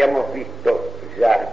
habíamos visto ya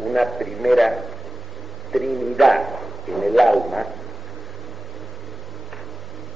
una primera trinidad en el alma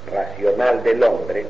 racional del hombre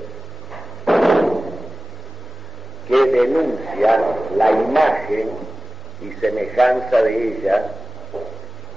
que denuncia la imagen y semejanza de ella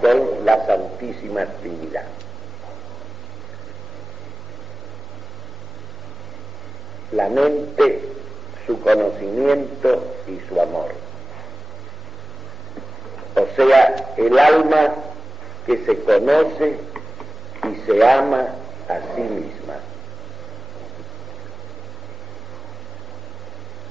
con la Santísima Trinidad. La mente, su conocimiento y su amor. O sea, el alma que se conoce y se ama a sí misma.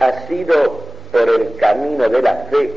Ha sido por el camino de la fe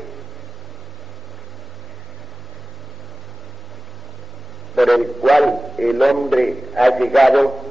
por el cual el hombre ha llegado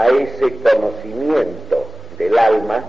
a ese conocimiento del alma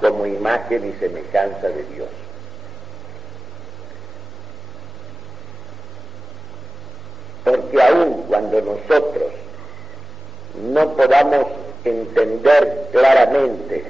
como imagen y semejanza de Dios. Porque aun cuando nosotros no podamos entender claramente,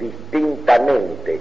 distintamente,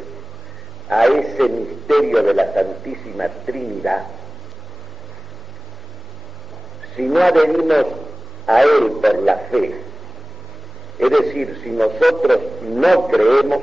a ese misterio de la Santísima Trinidad, si no adherimos a Él por la fe, es decir, si nosotros no creemos,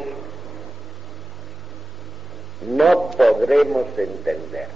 no podremos entender.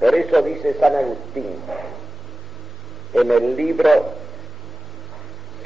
Por eso dice San Agustín en el libro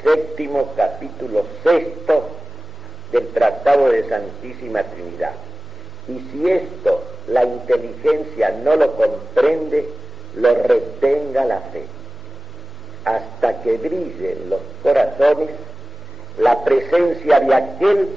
séptimo capítulo sexto del Tratado de Santísima Trinidad. Y si esto la inteligencia no lo comprende, lo retenga la fe, hasta que brille en los corazones la presencia de aquel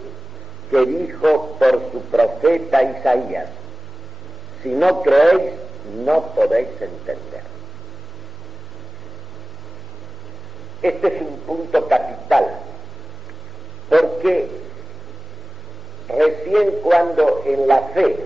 que dijo por su profeta Isaías, si no creéis, no podéis entender. Este es un punto capital, porque recién cuando en la fe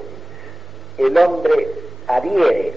el hombre adhiere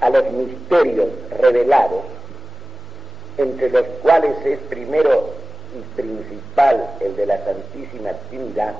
a los misterios revelados, entre los cuales es primero y principal el de la Santísima Trinidad,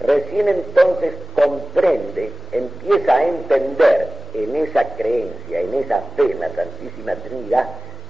recién entonces comprende, empieza a entender en esa creencia, en esa fe en la Santísima Trinidad,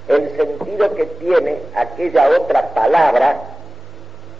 el sentido que tiene aquella otra palabra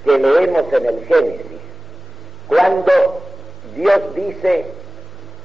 que leemos en el Génesis, cuando Dios dice,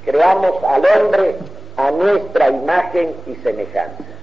creamos al hombre a nuestra imagen y semejanza.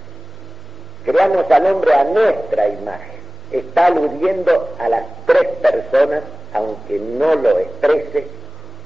Creamos al hombre a nuestra imagen. Está aludiendo a las tres personas, aunque no lo exprese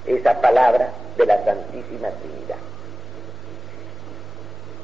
esa palabra de la Santísima Trinidad.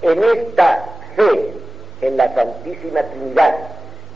En esta fe en la Santísima Trinidad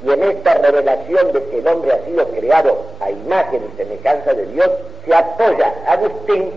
y en esta revelación de que el hombre ha sido creado a imagen y semejanza de Dios, se apoya Agustín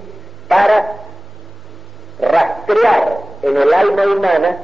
para rastrear en el alma humana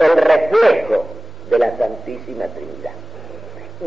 el reflejo de la Santísima Trinidad.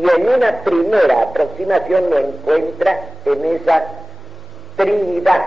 Y en una primera aproximación lo encuentra en esa Trinidad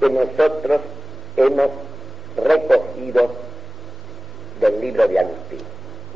que nosotros hemos recogido del libro de Agustín.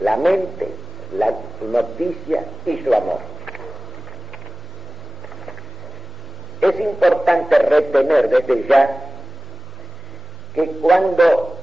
La mente, la noticia y su amor. Es importante retener desde ya que cuando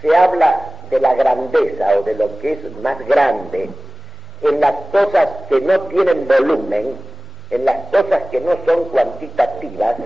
se habla de la grandeza o de lo que es más grande, en las cosas que no tienen volumen, en las cosas que no son cuantitativas,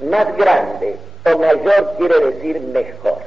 más grande o mayor quiere decir mejor.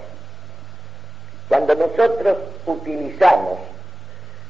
Cuando nosotros utilizamos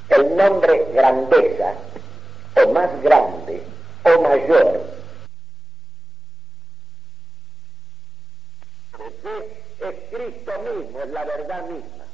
el nombre grandeza, o más grande, o mayor, es Cristo mismo, es la verdad misma.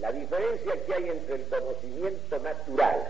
La diferencia que hay entre el conocimiento natural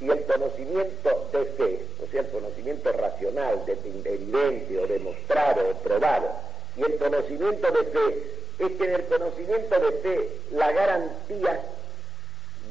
y el conocimiento de fe, o sea, el conocimiento racional, de, evidente o demostrado o probado, y el conocimiento de fe, es que en el conocimiento de fe la garantía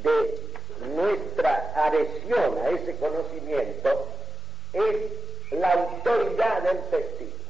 de nuestra adhesión a ese conocimiento es la autoridad del testigo.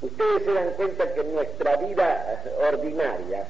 Ustedes se dan cuenta que en nuestra vida ordinaria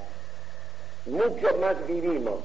mucho más vivimos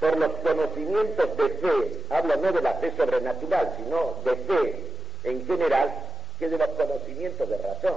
por los conocimientos de fe, habla no de la fe sobrenatural, sino de fe en general, que de los conocimientos de razón.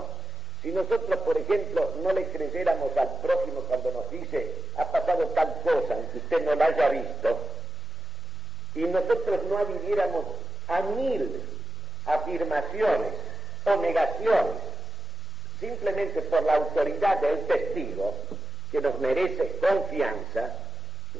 Si nosotros, por ejemplo, no le creyéramos al prójimo cuando nos dice, ha pasado tal cosa, aunque usted no la haya visto, y nosotros no adhiriéramos a mil afirmaciones o negaciones, simplemente por la autoridad del testigo, que nos merece confianza,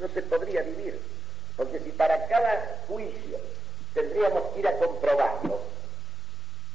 no se podría vivir. Porque si para cada juicio tendríamos que ir a comprobarlo,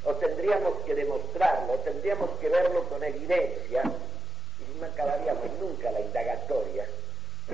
o tendríamos que demostrarlo, o tendríamos que verlo con evidencia, y no acabaríamos nunca la indagatoria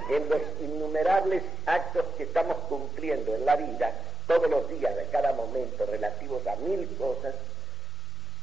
en los innumerables actos que estamos cumpliendo en la vida, todos los días, de cada momento, relativos a mil cosas,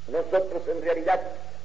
nosotros en realidad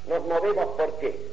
nos movemos por qué?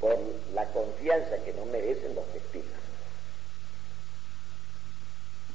Por la confianza que nos merecen los testigos.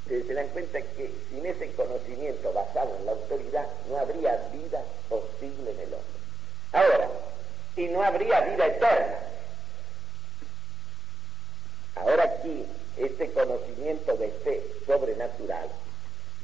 Ustedes se dan cuenta que sin ese conocimiento basado en la autoridad no habría vida posible en el hombre. Ahora, y no habría vida eterna. Ahora aquí, este conocimiento de fe sobrenatural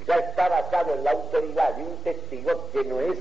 ya está basado en la autoridad de un testigo que no es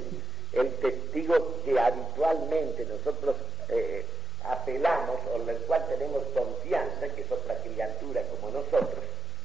el testigo que habitualmente nosotros eh, apelamos o en el cual tenemos confianza, que es otra criatura como nosotros,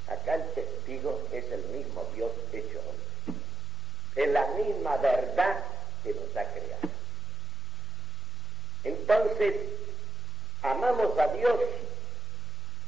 acá el testigo es el mismo Dios hecho hombre. Es la misma verdad que nos ha creado. Entonces, amamos a Dios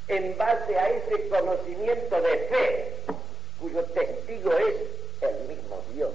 en base a ese conocimiento de fe, cuyo testigo es el mismo Dios,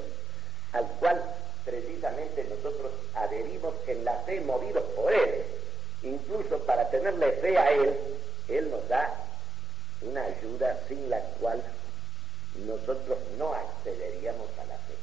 al cual precisamente nosotros adherimos en la fe movidos por Él. Incluso para tenerle fe a Él, Él nos da una ayuda sin la cual nosotros no accederíamos a la fe.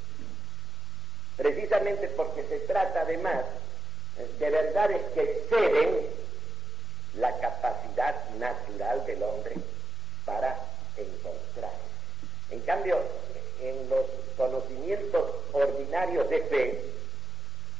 Precisamente porque se trata además de verdades que exceden la capacidad natural del hombre para encontrar. En cambio, en los conocimientos ordinarios de fe,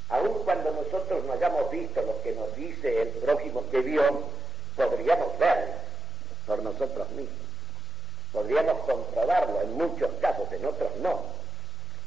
aun cuando nosotros no hayamos visto lo que nos dice el prójimo que vio, podríamos ver por nosotros mismos. Podríamos comprobarlo en muchos casos, en otros no.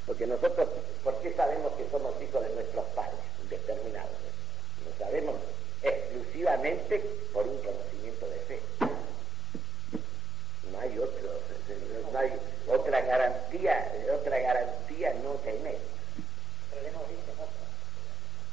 Porque nosotros, ¿por qué sabemos que somos hijos de nuestros padres determinados? Lo sabemos exclusivamente por un conocimiento de fe. No hay otro, garantía, otra garantía no tenemos.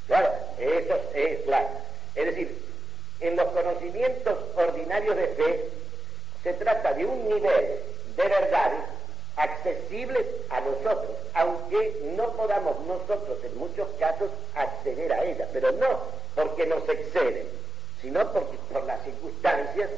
Claro, eso es claro. Es decir, en los conocimientos ordinarios de fe se trata de un nivel de verdades accesibles a nosotros, aunque no podamos nosotros en muchos casos acceder a ellas, pero no porque nos exceden, sino porque por las circunstancias,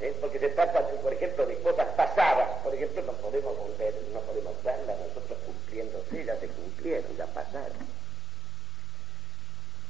¿eh? porque se trata, por ejemplo, de cosas pasadas, por ejemplo, no podemos volver, no podemos verlas nosotros cumpliéndose, ya se cumplieron, ya pasaron.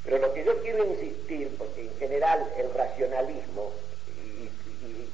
Pero lo que yo quiero insistir, porque en general el racionalismo y,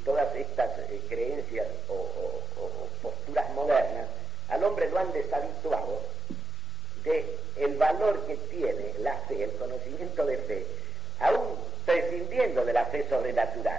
todas estas eh, creencias o, posturas modernas al hombre lo han deshabituado de el valor que tiene la fe, el conocimiento de fe, aún prescindiendo de la fe sobrenatural.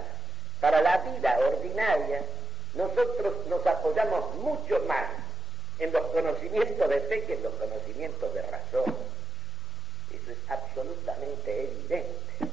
Para la vida ordinaria, nosotros nos apoyamos mucho más en los conocimientos de fe que en los conocimientos de razón. Eso es absolutamente evidente.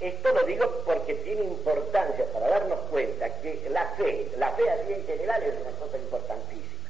Esto lo digo porque tiene importancia para darnos cuenta que la fe, la fe así en general es una cosa importantísima.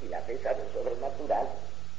Y la fe sobrenatural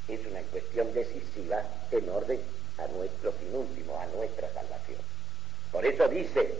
es una cuestión decisiva en orden a nuestro fin último, a nuestra salvación. Por eso dice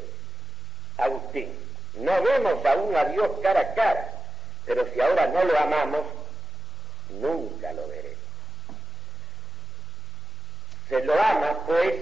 Agustín, no vemos aún a Dios cara a cara, pero si ahora no lo amamos, nunca lo veremos. Se lo ama, pues,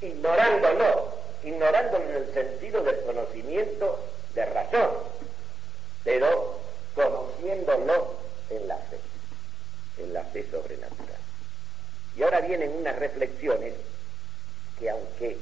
ignorándolo, ignorándolo en el sentido del conocimiento de razón, pero conociéndolo en la fe, en la fe sobrenatural. Y ahora vienen unas reflexiones que aunque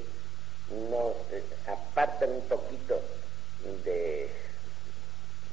nos apartan un poquito de,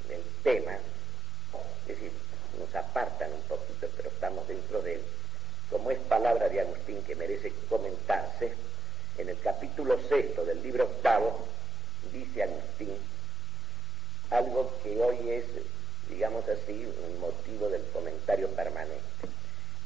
del tema, es decir, nos apartan un poquito, pero estamos dentro de él, como es palabra de Agustín que merece comentarse, en el capítulo sexto del libro octavo, dice Agustín algo que hoy es, digamos así, un motivo del comentario permanente.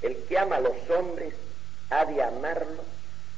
El que ama a los hombres ha de amarlos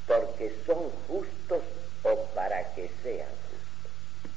porque son justos o para que sean justos.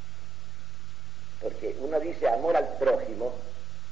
Porque uno dice amor al prójimo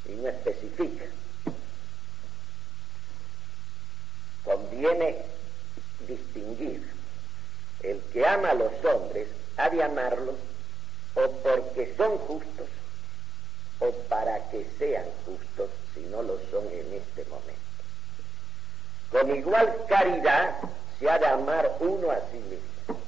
y no especifica. Conviene distinguir. El que ama a los hombres ha de amarlos o porque son justos o para que sean justos si no lo son en este momento. Con igual caridad se ha de amar uno a sí mismo.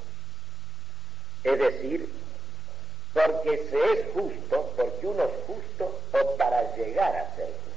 Es decir, porque se es justo, porque uno es justo o para llegar a ser justo.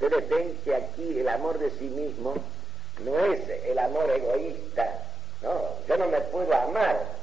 Ustedes ven que aquí el amor de sí mismo no es el amor egoísta. No, yo no me puedo amar.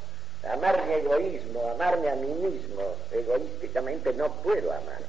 Amar mi egoísmo, amarme a mí mismo, egoísticamente no puedo amar.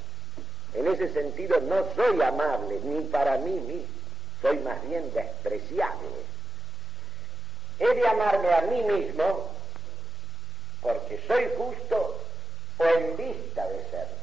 En ese sentido no soy amable ni para mí mismo, soy más bien despreciable. He de amarme a mí mismo porque soy justo o en vista de serlo.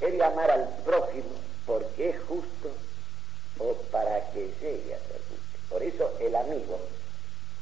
He de amar al prójimo porque es justo o para que llegue a ser justo. Por eso el amigo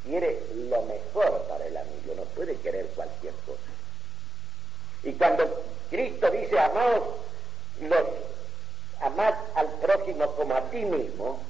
quiere lo mejor para el amigo, no puede querer cualquier cosa. Y cuando Cristo dice, amaos los, amad al prójimo como a ti mismo,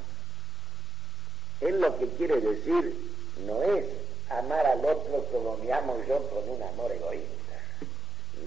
él lo que quiere decir no es amar al otro como me amo yo con un amor egoísta.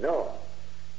No,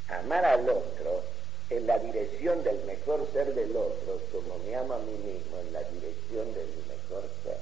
amar al otro en la dirección del mejor ser del otro, como me amo a mí mismo, en la dirección del mejor ser.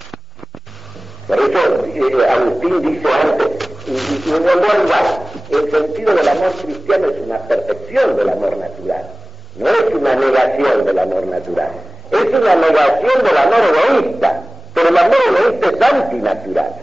Por eso eh, Agustín dice antes, y, en el el sentido del amor cristiano es una perfección del amor natural, no es una negación del amor natural, es una negación del amor egoísta, pero el amor egoísta es antinatural.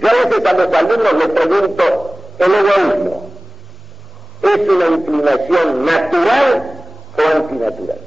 Yo a veces a los alumnos les pregunto, ¿el egoísmo es una inclinación natural o antinatural?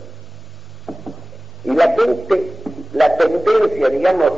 Y la gente, la tendencia, digamos,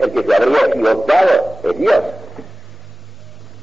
el que se habría equivocado es Dios.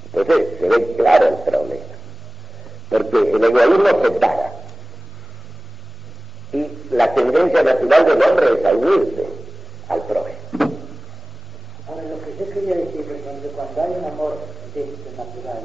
Entonces se ve claro el problema. Porque el egoísmo separa. Y la tendencia natural del hombre es a unirse al prójimo. Ahora, lo que yo quería decir es que cuando hay un amor de este natural,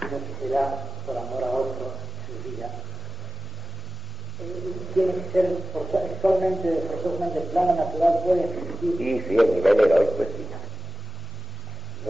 no se da por amor a otro en su vida, eh, tiene que ser solamente, forzosamente plano natural, puede existir. Sí, sí, el nivel heroico es sí.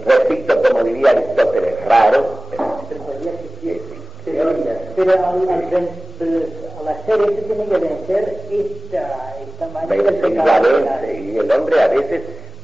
Repito, como diría Aristóteles, raro, pero podría existir. Pero, pero al, al, al, hacer eso tiene que vencer esta, esta manera de pecado. Y el hombre a veces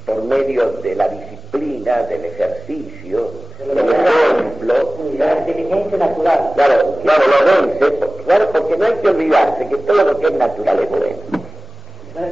por medio de la disciplina, del ejercicio, del ejemplo. La inteligencia natural. Claro, claro, lo vence, claro, porque no hay que olvidarse que todo lo que es natural es bueno.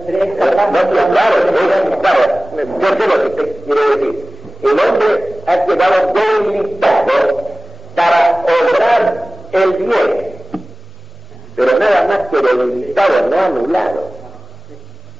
Pero es capaz no, claro, es, claro, yo sé lo que te quiero decir. El hombre ha quedado debilitado para obrar el bien, pero nada más que debilitado, no anulado.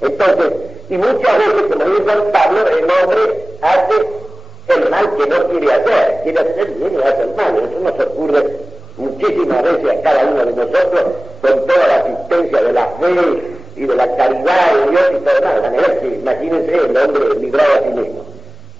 Entonces, y muchas veces, como dice San Pablo, el hombre hace el mal que no quiere hacer, quiere hacer bien y hace el mal. Eso nos ocurre muchísimas veces a cada uno de nosotros con toda la asistencia de la fe y de la caridad de Dios y todo nada. De imagínense el hombre librado a sí mismo.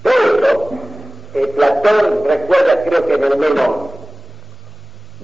Todo eso, eh, Platón recuerda, creo que en el menor,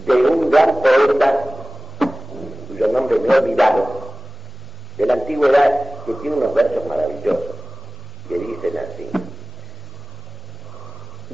de un gran poeta, cuyo nombre me he olvidado, de la antigüedad, que tiene unos versos maravillosos, que dicen así.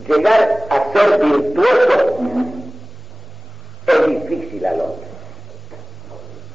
Llegar a ser virtuoso es difícil al hombre.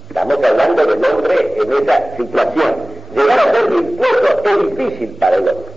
Estamos hablando del hombre en esa situación. Llegar a ser virtuoso es difícil para el hombre,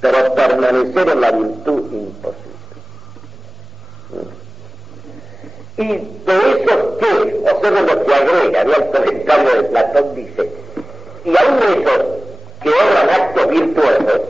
pero permanecer en la virtud imposible. Y de esos que, o sea, de lo que agrega, había el comentario de Platón, dice, y aún esos que obran actos virtuosos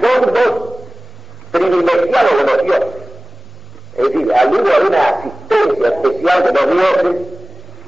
son dos privilegiados de los dioses. Es decir, alude a una asistencia especial de los dioses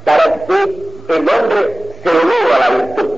para que el hombre se eleve a la virtud.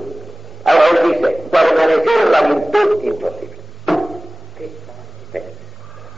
Ahora él dice, permanecer virtud imposible.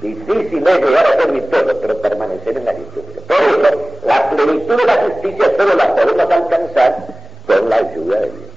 Difícil es llegar a ser virtuoso, pero permanecer en la virtud. Por eso, la plenitud de la justicia solo la podemos alcanzar con la ayuda de Dios.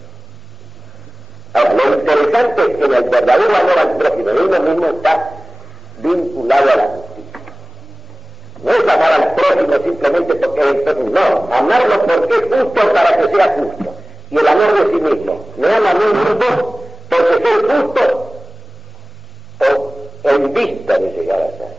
Ahora, lo interesante es que el verdadero amor al prójimo de uno mismo está vinculado a la justicia. No es amar al prójimo simplemente porque es el prójimo, no, amarlo porque es justo para que sea justo. Y el amor de sí mismo, me ama a mí mismo porque soy justo o en vista de llegar a ser.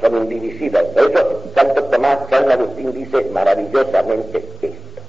Son indivisibles. Por eso Santo Tomás, San Agustín dice maravillosamente esto.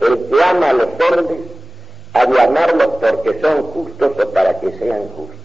El que ama a los hombres ha de amarlos porque son justos o para que sean justos.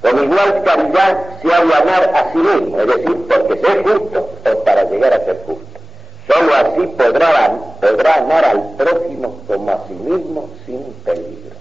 Con igual caridad se ha de amar a sí mismo, es decir, porque sea justo o para llegar a ser justo. Solo así podrá, podrá amar al prójimo como a sí mismo sin peligro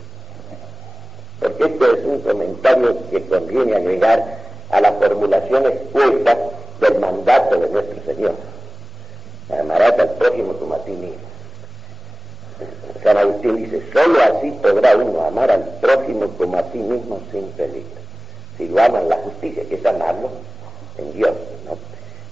porque este es un comentario que conviene agregar a la formulación expuesta del mandato de nuestro Señor. Amarás al prójimo como a ti mismo. San Agustín dice, solo así podrá uno amar al prójimo como a sí mismo sin peligro. Si lo ama en la justicia, que es amarlo en Dios. ¿no?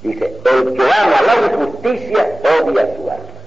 Dice, el que ama la injusticia odia su alma.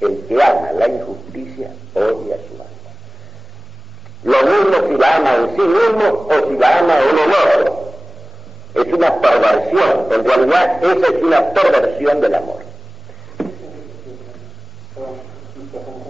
El que ama la injusticia odia su alma. Lo mismo si la ama en sí mismo o si la ama en el otro. Es una perversión. En realidad, esa es una perversión del amor.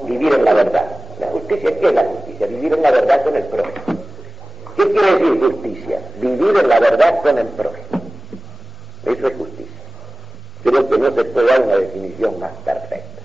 Vivir en la verdad. Justicia, ¿qué es la justicia? Vivir en la verdad con el prójimo. ¿Qué quiere decir justicia? Vivir en la verdad con el prójimo. Eso es justicia. Creo que no se puede dar una definición más perfecta.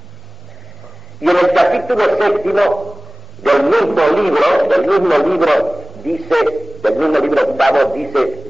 Y en el capítulo séptimo del mismo libro, del mismo libro dice, del mismo libro octavo dice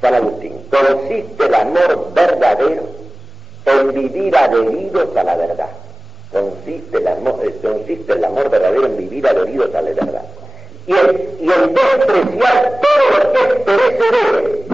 San Agustín, consiste el amor verdadero en vivir adheridos a la verdad. Consiste el amor, eh, consiste el amor verdadero en vivir adheridos a la verdad. Y en, y en despreciar todo lo que es perecedero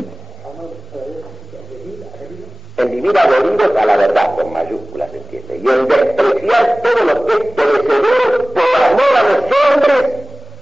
en vivir adheridos a la verdad, con mayúsculas, ¿entiende? Y en despreciar todo lo que es perecedero por amor a los hombres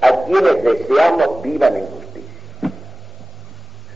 a quienes deseamos vivan en justicia.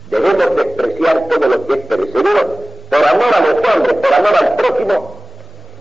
Debemos despreciar todo lo que es perecedero, por amor a los hombres, por amor al prójimo,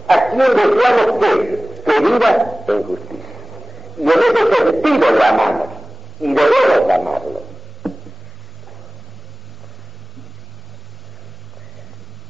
a quien deseamos que, viva en justicia. Y en ese sentido lo amamos, y debemos amarlo.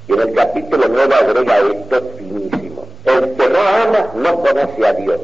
Y en el capítulo 9 agrega esto finísimo. El que no ama no conoce a Dios,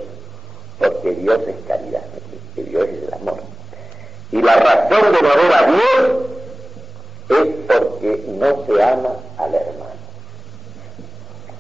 porque Dios es caridad, que Dios es el amor. Y la razón de no ver a Dios es porque no se ama al hermano.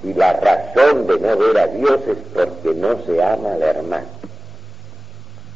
Y la razón de no ver a Dios es porque no se ama al hermano.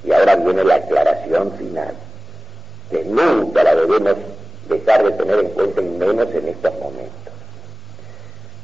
Y ahora viene la aclaración final, que nunca la debemos dejar de tener en cuenta y menos en estos momentos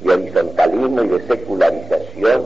de horizontalismo y de secularización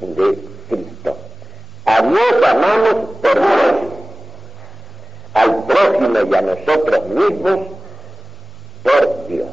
de Cristo. A Dios amamos por Dios, al prójimo y a nosotros mismos por Dios.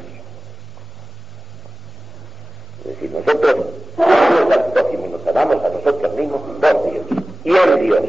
Es decir, nosotros amamos al prójimo nos amamos a nosotros mismos por Dios y en Dios.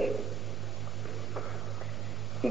Y,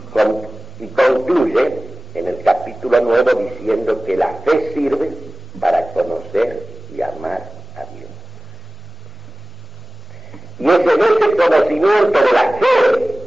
y concluye en el capítulo nuevo diciendo que la fe sirve para conocer y amar a Dios. Y es en ese conocimiento de la fe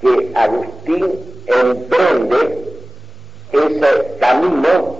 que Agustín emprende ese camino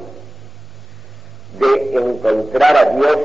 de encontrar a Dios,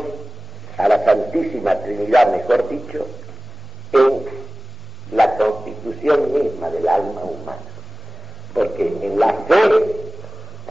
a la Santísima Trinidad, mejor dicho, en la constitución misma del alma humana. Porque en la fe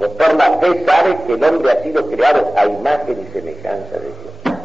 por la fe sabe que el hombre ha sido creado a imagen y semejanza de Dios.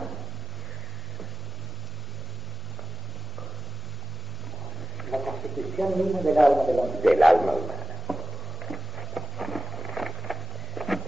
La constitución misma del alma del hombre. Del alma humana.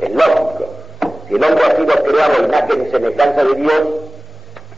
Es lógico. Si el hombre ha sido creado a imagen y semejanza de Dios,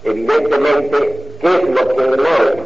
evidentemente, ¿qué es lo que en él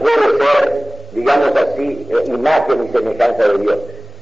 puede ser, digamos así, eh, imagen y semejanza de Dios?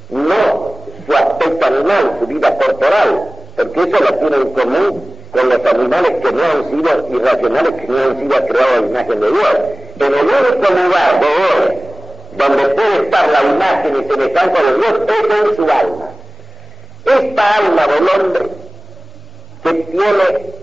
No su aspecto animal, su vida corporal, porque eso lo tiene en común con los animales que no han sido irracionales, que no han sido creados a la imagen de Dios. En el único lugar de hoy donde puede estar la imagen y semejanza de Dios es en su alma. Esta alma del hombre que tiene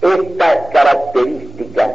esta característica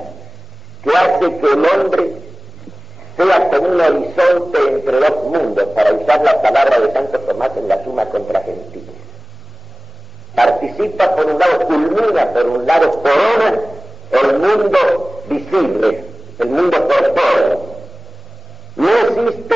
que hace que el hombre sea como un horizonte entre dos mundos, para usar la palabra de Santo Tomás en la suma contra gentiles. Participa por un lado, culmina por un lado, corona el mundo visible, el mundo corpóreo. No existe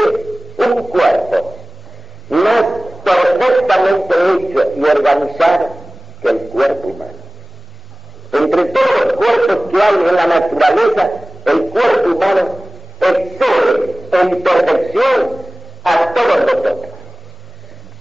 un cuerpo más perfectamente hecho y organizado que el cuerpo humano. Entre todos los cuerpos que hay en la naturaleza, el cuerpo humano excede en perfección a todos nosotros.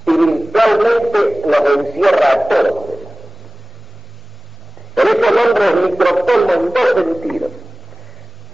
Y virtualmente nos encierra a todos. Por eso el hombre es en dos sentidos.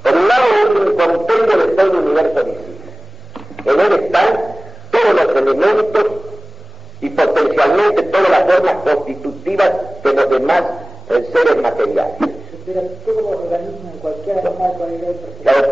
Por un lado es un compendio de todo el universo visible. En él están todos los elementos y potencialmente todas las formas constitutivas de los demás seres materiales todos los organismos en cualquier animal Claro,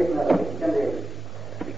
es una repetición de...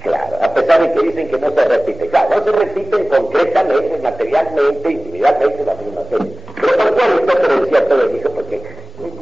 Claro, a pesar de que dicen que no se repite. Claro, no se repiten concretamente, materialmente, individualmente la misma series. Pero ¿por qué Aristóteles decía todo eso? Porque,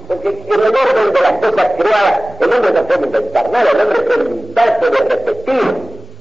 porque en el orden de las cosas creadas, el hombre no puede inventar nada, el hombre puede inventar, puede repetir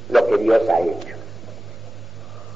lo que Dios ha hecho.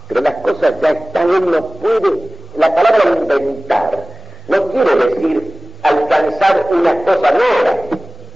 Pero las cosas ya están, él no puede... La palabra inventar no quiere decir alcanzar una cosa nueva,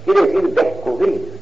quiere decir descubrir.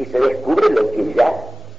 Y se descubre lo que ya,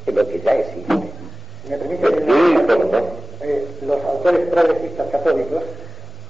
lo que ya existe. Me permite eh, los autores progresistas católicos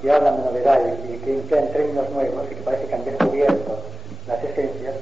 que hablan de novedades y que emplean términos nuevos y que parece que han descubierto las esencias,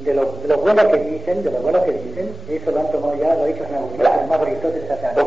de lo, de lo bueno que dicen, de lo bueno que dicen, eso lo han tomado ya, lo ha dicho San claro. más Aristóteles hace años.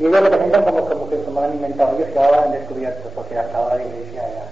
Y ellos lo presentan como, como que lo han inventado ellos que ahora han descubierto, porque hasta ahora la iglesia era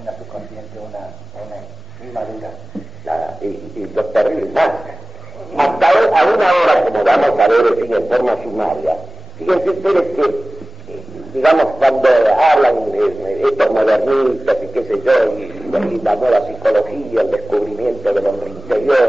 una subconsciente, una, una inmadura. La, y, y lo terrible más, hasta a una hora, como vamos a ver en forma sumaria, fíjense ustedes que digamos, cuando hablan eh, estos modernistas y qué sé yo, y, la nueva psicología, el descubrimiento del hombre interior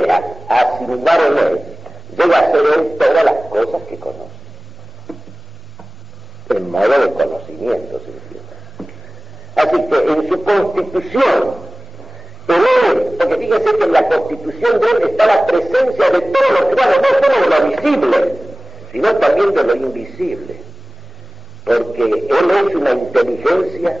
una inteligencia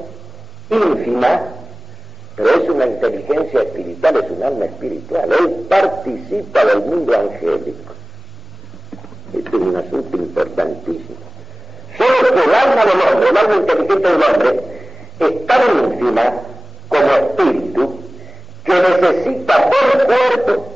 ínfima pero es una inteligencia espiritual, es un alma espiritual. Él participa del mundo angélico. Este es un asunto importantísimo. Solo que el alma del hombre, el alma inteligente del hombre, es tan ínfima como espíritu que necesita por cuerpo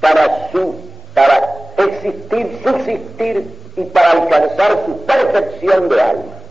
para su, para existir, subsistir y para alcanzar su perfección de alma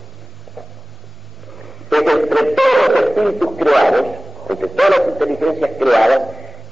que entre todos los espíritus creados, entre todas las inteligencias creadas,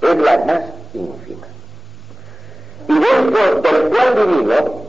es la más ínfima. Y dentro del plan divino,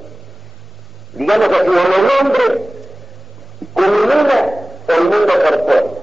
digamos así, en el hombre culmina el mundo corpóreo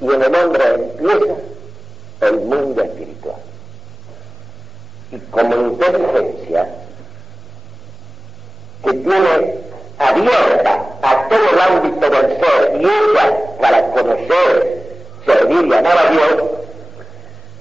y en el hombre empieza el mundo espiritual. Y como inteligencia que tiene abierta a todo el ámbito del ser y ella para conocer, servir y amar a Dios,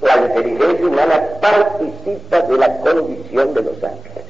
la inteligencia humana participa de la condición de los ángeles.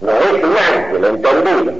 No es un ángel entendido,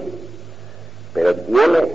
pero tiene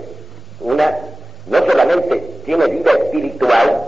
una, no solamente tiene vida espiritual,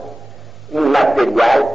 inmaterial,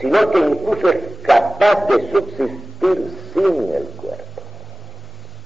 sino que incluso es capaz de subsistir sin el cuerpo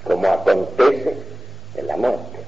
como acontece en la muerte.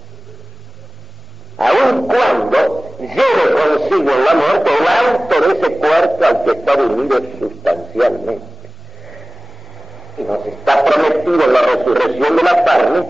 Aun cuando lleve consigo en la muerte el alto de ese cuerpo al que está unido sustancialmente. Y nos está prometido la resurrección de la carne,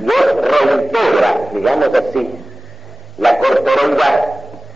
Dios reintegra, digamos así, la corporalidad,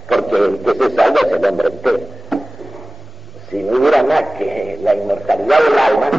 porque el que se salva es el hombre. Si no hubiera más que la inmortalidad del alma,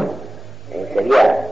eh, sería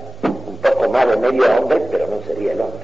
poco más de medio hombre, pero no sería el hombre.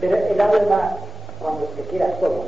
Pero el alma, cuando se queda solo,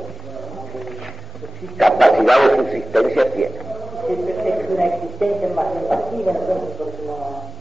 capacidad de subsistencia tiene. Es, una existencia más pasiva, entonces no...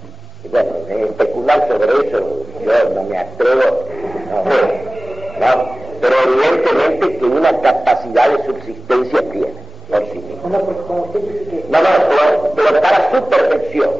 Bueno, especular sobre eso yo no me atrevo, no, no, pero evidentemente que una capacidad de subsistencia tiene por sí mismo. No, no, no, pero para su perfección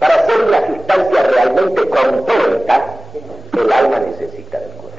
para ser una sustancia realmente completa, el alma necesita del cuerpo.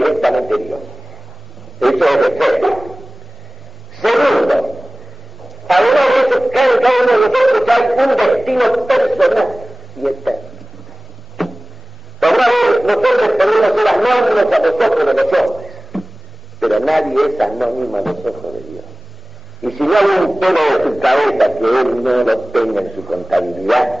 Su cabeza que él no lo tenga en su contabilidad,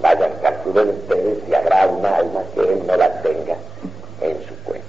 vayan calcular ustedes si habrá un alma que él no la tenga en su cuenta.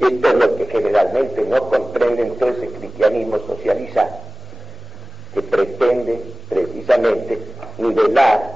Esto es lo que generalmente no comprenden todo ese cristianismo socializado, que pretende precisamente nivelar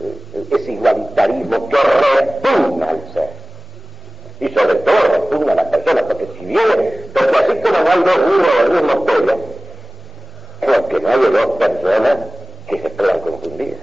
eh, ese igualitarismo que repugna al ser. Y sobre todo repugna a la persona, porque si viene, porque así como no hay dos del mismo pelo, porque no hay dos personas que se puedan confundir.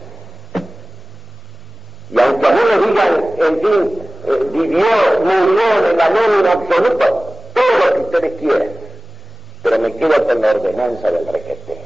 Y aunque a mí me digan, en fin, eh, vivió, murió en la nómina absoluta, todo lo que ustedes quieran, pero me quedo con la ordenanza del requete.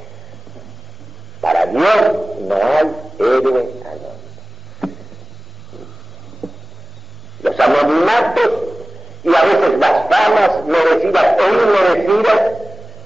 Para Dios no hay héroe anónimo. Los anonimatos y a veces las famas merecidas o inmerecidas,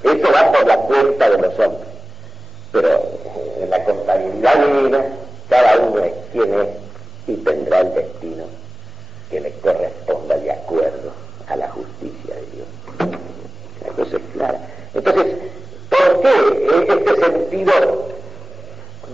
eso va por la cuenta de los hombres. Pero eh, en la contabilidad divina, cada uno es quien es y tendrá el destino que le corresponda de acuerdo a la justicia de Dios. La cosa es clara. Entonces, ¿por qué este sentido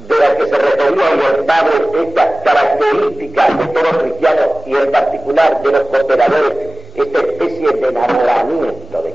de la que se refería el Padre, esta característica de todo cristiano y en particular de los cooperadores, esta especie de enamoramiento de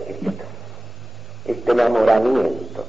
Este enamoramiento.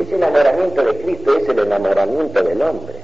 Ese enamoramiento de Cristo es el enamoramiento del hombre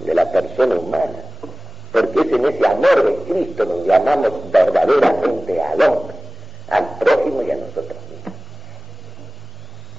de la persona humana, porque es en ese amor de Cristo donde llamamos verdaderamente al hombre, al prójimo y a nosotros mismos.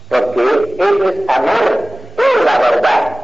Porque eso es amar por la verdad,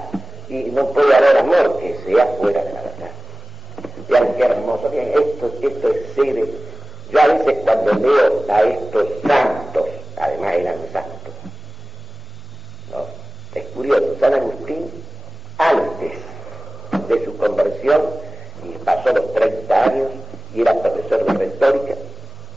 y no puede haber amor que sea fuera de la verdad. Vean qué hermoso, bien, esto, esto es ser, yo a veces cuando leo a estos santos, además eran santos, ¿no? es curioso, San Agustín antes de su conversión y pasó los 30 años y era profesor de retórica,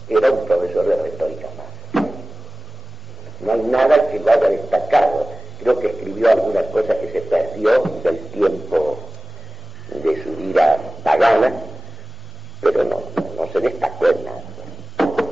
era un profesor de retórica más. No hay nada que lo haya destacado. Creo que escribió algunas cosas que se perdió del tiempo de su vida pagana, pero no, no se destacó en nada.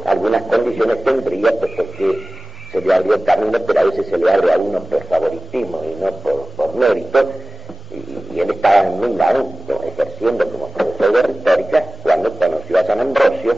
Algunas condiciones tendría, pues porque se le abrió camino, pero a veces se le abre a uno por favoritismo y no por, mérito, y, él estaba en Milán ejerciendo como profesor de retórica cuando conoció a San Ambrosio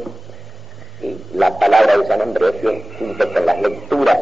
y la palabra de San Ambrosio junto con las lecturas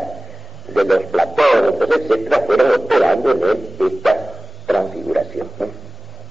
de los platónicos, etcétera, fueron operando en esta transfiguración.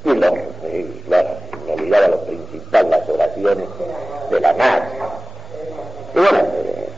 Y lo, claro, me olvidaba lo principal, de la madre. Y bueno,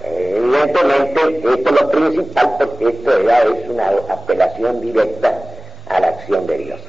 evidentemente esto es lo principal porque esto es una apelación directa a la acción de Dios.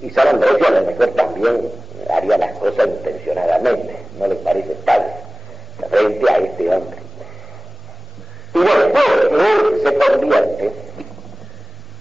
Y San Ambrosio a lo mejor también haría las cosas intencionadamente, ¿no le parece tal? Frente a este hombre. Y después él se convierte,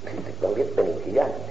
se convierte en gigante.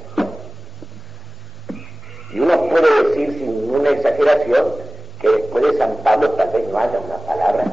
Y uno puede decir sin ninguna exageración que después de San Pablo tal vez no haya una palabra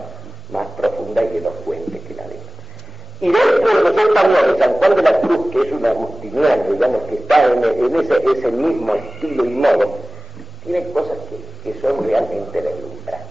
más profunda y elocuente que la de él. Y dentro de los españoles, San Juan de la Cruz, que es un agustiniano, digamos, que está en, ese, mismo estilo y modo, tiene cosas que, son realmente deslumbrantes.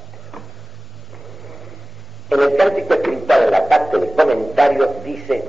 En el cántico espiritual, en la parte de comentarios, dice,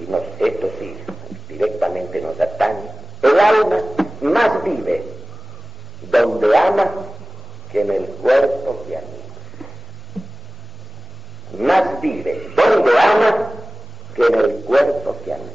y esto sí, directamente nos atañe, el alma más vive donde ama que en el cuerpo que anima. Más vive donde ama que en el cuerpo que anima.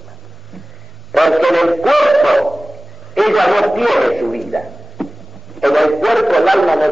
Porque en el cuerpo ella no tiene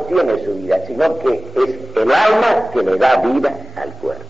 tiene su vida, sino que es el alma que le da vida al cuerpo.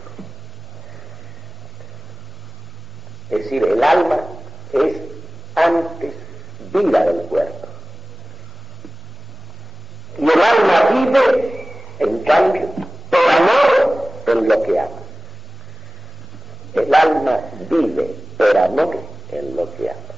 Es decir, el alma es antes vida del cuerpo. Y el alma vive, en cambio, por amor en lo que ama. El alma vive por amor en lo que ama.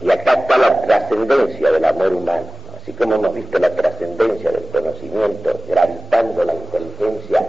Y acá está la trascendencia del amor humano, así como hemos visto la trascendencia del conocimiento gravitando la inteligencia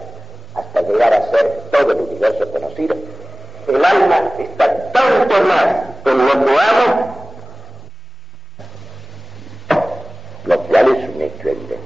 hasta llegar a ser todo el universo conocido. El alma está tanto más en lo que ama, lo cual es un hecho evidente.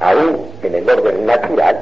Aún en el orden natural,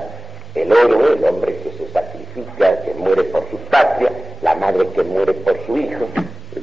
el héroe, el hombre que se sacrifica, que muere por su patria, la madre que muere por su hijo,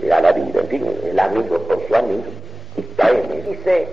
le da la vida, en fin, el amigo por su amigo, está en él. Dice,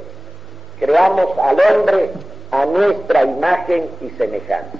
creamos al hombre a nuestra imagen y semejanza.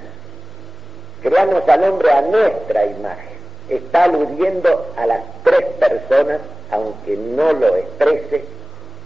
Creamos al hombre a nuestra imagen. Está aludiendo a las tres personas, aunque no lo exprese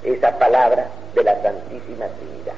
esa palabra de la Santísima Trinidad.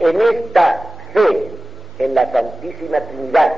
En esta fe en la Santísima Trinidad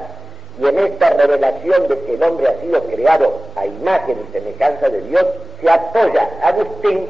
y en esta revelación de que el hombre ha sido creado a imagen y semejanza de Dios, se apoya Agustín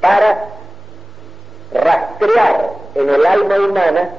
para rastrear en el alma humana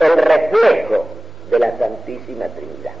el reflejo de la Santísima Trinidad.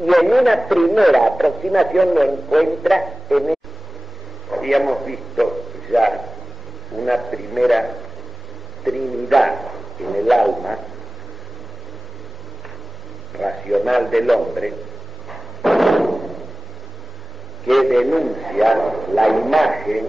Y en una primera aproximación lo encuentra en... Habíamos visto ya una primera Trinidad en el alma racional del hombre que denuncia la imagen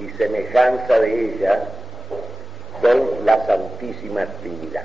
y semejanza de ella con la Santísima Trinidad.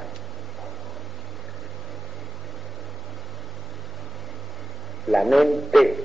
La mente,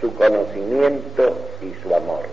su conocimiento y su amor.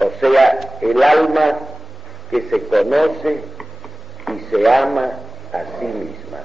O sea, el alma que se conoce y se ama a sí misma.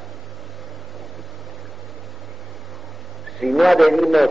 Si no adherimos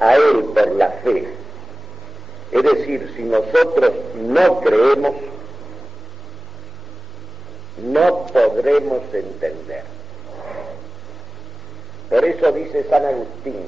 a Él por la fe, es decir, si nosotros no creemos, no podremos entender. Por eso dice San Agustín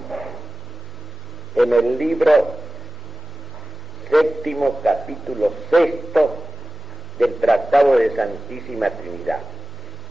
en el libro séptimo capítulo sexto del Tratado de Santísima Trinidad.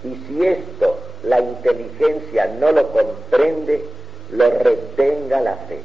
Y si esto la inteligencia no lo comprende, lo retenga la fe,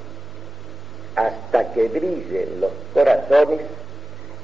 hasta que brille en los corazones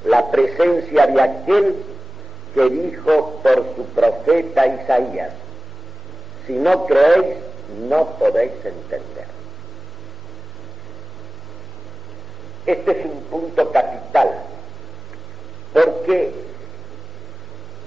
la presencia de aquel que dijo por su profeta Isaías, si no creéis, no podéis entender. Este es un punto capital, porque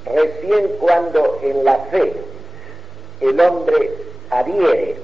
recién cuando en la fe el hombre adhiere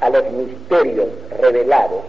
a los misterios revelados,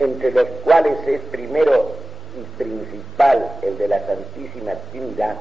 entre los cuales es primero y principal el de la Santísima Trinidad,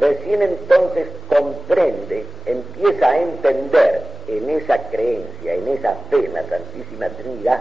recién entonces comprende, empieza a entender en esa creencia, en esa fe en la Santísima Trinidad,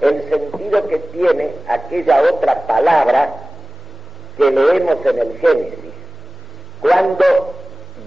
el sentido que tiene aquella otra palabra que leemos en el Génesis, cuando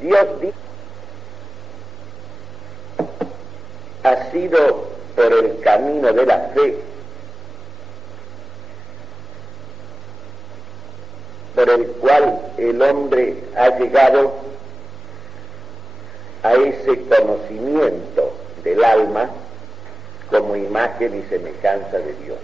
Dios dice, ha sido por el camino de la fe, por el cual el hombre ha llegado a ese conocimiento del alma como imagen y semejanza de Dios.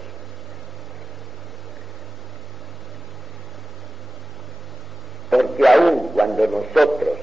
porque aun cuando nosotros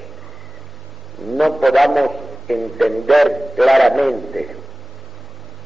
no podamos entender claramente,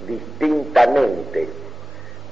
distintamente,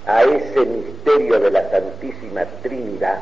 a ese misterio de la Santísima Trinidad,